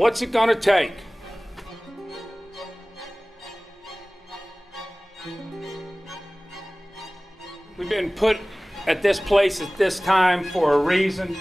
What's it gonna take? We've been put at this place at this time for a reason.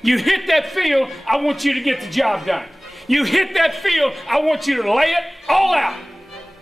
You hit that field, I want you to get the job done. You hit that field, I want you to lay it all out.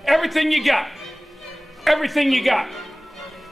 Everything you got. Everything you got.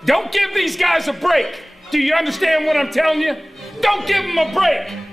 Don't give these guys a break. Do you understand what I'm telling you? Don't give them a break.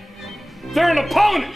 They're an opponent.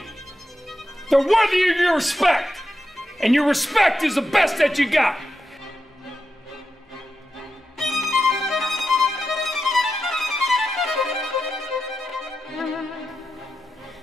They're worthy of your respect. And your respect is the best that you got.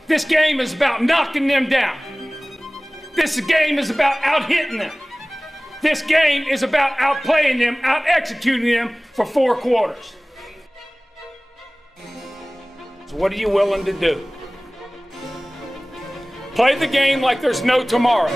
This game is about knocking them down. This game is about out hitting them. This game is about outplaying them, out executing them for four quarters. So, what are you willing to do? Play the game like there's no tomorrow.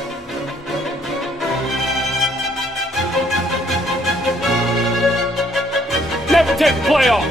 Never take a playoff.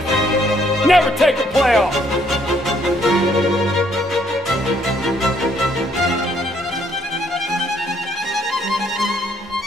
Never take a playoff.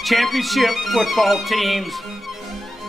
Championship football teams,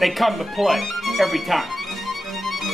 they come to play every time.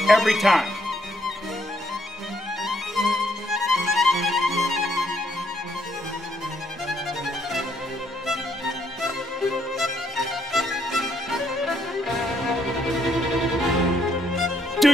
Every time.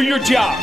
Your job.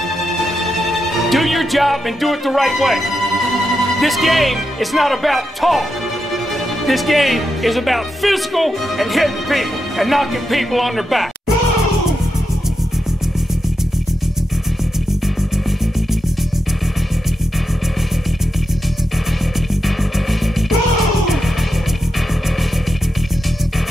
Do your job and do it the right way. This game is not about talk. This game is about physical and hitting people and knocking people on their back.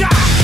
I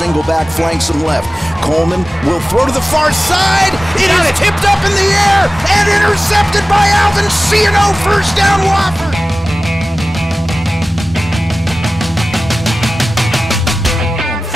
single back flanks him left. Coleman will throw to the far side. It is tipped up in the air and intercepted by Alvin Ciano. First down, Wofford.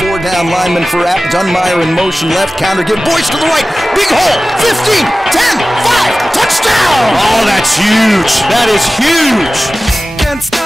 Four down lineman for App Dunmire in motion left. Counter give Boyce to the right. Big hole. 15, 10, 5. Touchdown. Oh, that's huge. That is huge. Can't stop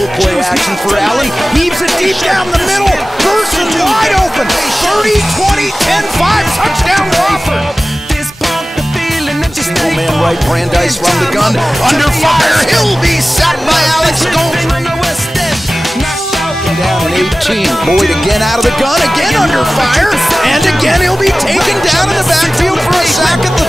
Double play action for Allen. Heaves it deep down the middle. Person wide open. 30, 20, 10, 5. Touchdown, Wofford. This pump the feeling that you stay Single man right. Brandeis from the gun. Under fire. He'll be sacked by Alex Goldberg. On the west end. Knocked out the Down 18. Boyd again out of the gun. Again under fire. And again he'll be taken down in the backfield for a sack at the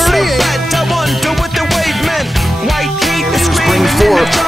38.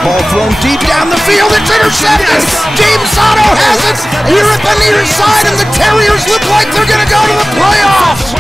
Ball thrown deep down the field. It's intercepted. James Otto has it here at the near side, and the Terriers look like they're going to go to the playoffs.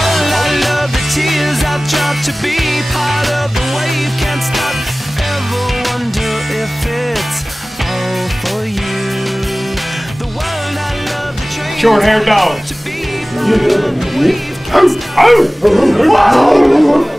Well, I